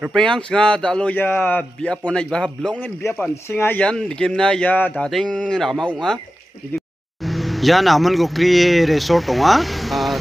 Rupeng singa dalo ya. Biap pona ibaha blongin biap an singa yan digimna ya. Dading rama unga ya naman gokri resort unga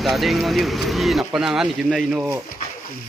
dading oni uti napanangan digimna ino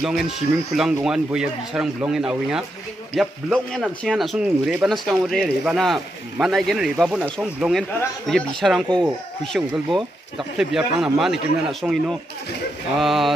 blongin swimming pulang dongan boya bisarang blongin awinga biap blongin an singa nasung rebana skang re rebana mana gen reba bo nasung blongin ye bisarang ko kusi unggalbo dakte biap rang nama digimna nasung ino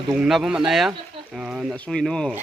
dongna bo manaya nasung ino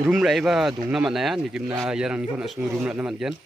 room rai ba dongna manaya nikim na yarang nikon asung room rat na mangen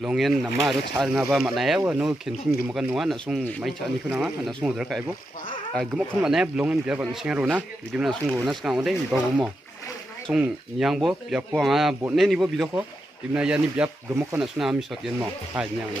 longen nama ro char nga ba manaya wa no kenting gimok kan nuan sung mai cha nikon nga na sung odra kai bo gimok kan manaya longen bia ban singa ro na, nikim na sung ro na ska ode iba bo mo. Sung nyang bo, bia ko nga bo, ne ni bo bi do ko imna yani bia gimok kan asuna mi sot yen mo. Hai nyang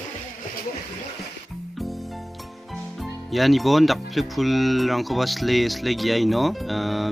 yani bon dakple phul rangkoba sle sle giai no.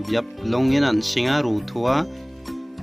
Biap longen an singa ro thua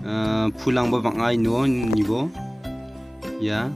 Ờ, phulang ba wangai no nibo ya dạ.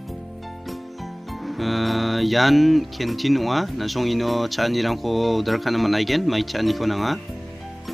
ờ, yan canteen wa nasong ino cha ni rang ko order khana gen, mai cha ni ko nanga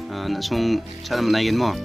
ờ, nasong cha manaigen mo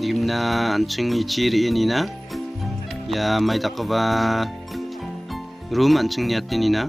dimna anching ichi ri ni na ya mai ta có ba, room anching nyat ni na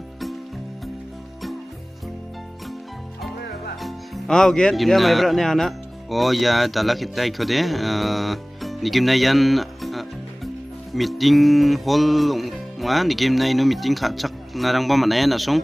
Ah, okay. Yeah, dạ, mai brat ne ana. Oh, ya, dalak hitai ko de. Uh, nikim na yan meeting hall nga nikim na ino meeting khachak narang ba manaya na song.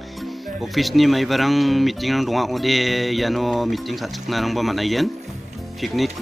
Office ni mai barang meeting rang donga ode yano meeting khachak narang ba manayen picnic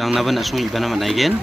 rang na ba na song ibana manayen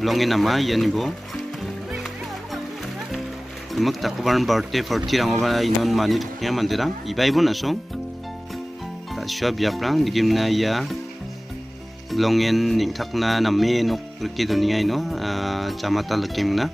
blonge nama yan ibo mak takubaran birthday party rang ba inon mani thoknya mandirang. Ibai bo na song. Ta shwa biaprang nikim na ya longen ning thakna na me nok riki dunia ino jamata lekim na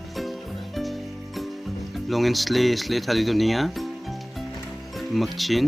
longen sle sle thari dunia. Makchin.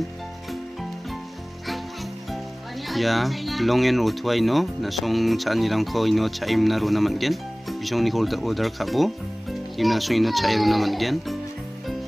Ya longen rotuai no na song chani rangko ino chaim na rona mangen bisong ni order khabu. Imna song ino chai rona mangen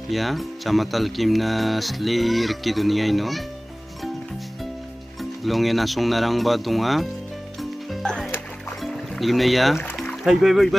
ya jamata lekim na sle riki dunia ino. Longen asong narang ba dunga Nigim na ya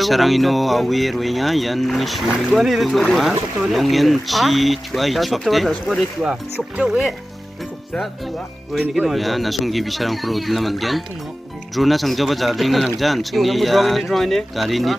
sarang ino awi yan pool ma. longen chi chua i chopte ya nasung gi bisarang pro udla mangen drona sangjoba jarring na langjan chungni ya gari ni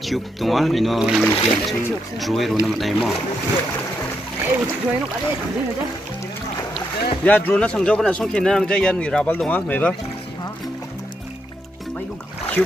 이런 거. 큐.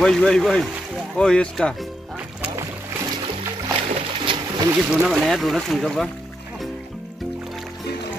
와이 와이 와이. 어 예스다. 전기 도나 내야 도나 생겨봐.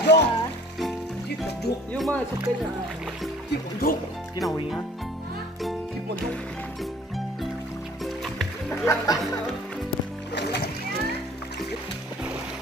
야. 이만 속대냐. 기본족. 기나 오이야. 기본족.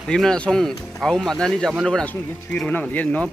Dimna song au madani zaman no bana sung ki thui ro na dia no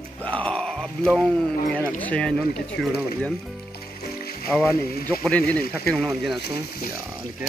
Blong yan siya no ni tiro na man yan. Awan ni jok ko ini sakit na man yan song. Ya nike.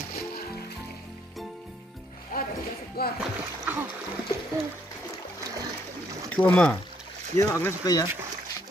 Tuama. Ya agak suka ya.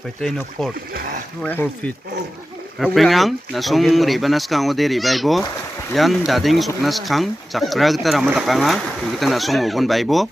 Patay no fort. 4 feet. Pengang nasong ribanas kang ode ribaibo yan dading suknas kang chakra kita rama takanga kita nasong ogon baibo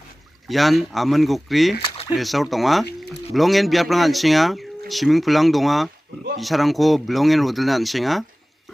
yan aman gokri 1사월 동아 물렁엔 비아프랑 안싱아 시밍풀랑 동아 이사랑코 물렁엔 로들 안싱아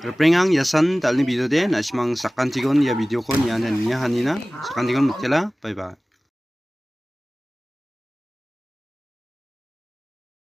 Rprengang yasan dalni video de nasimang sakantigon ya video kon yanen nya hanina sakantigon mutela bye bye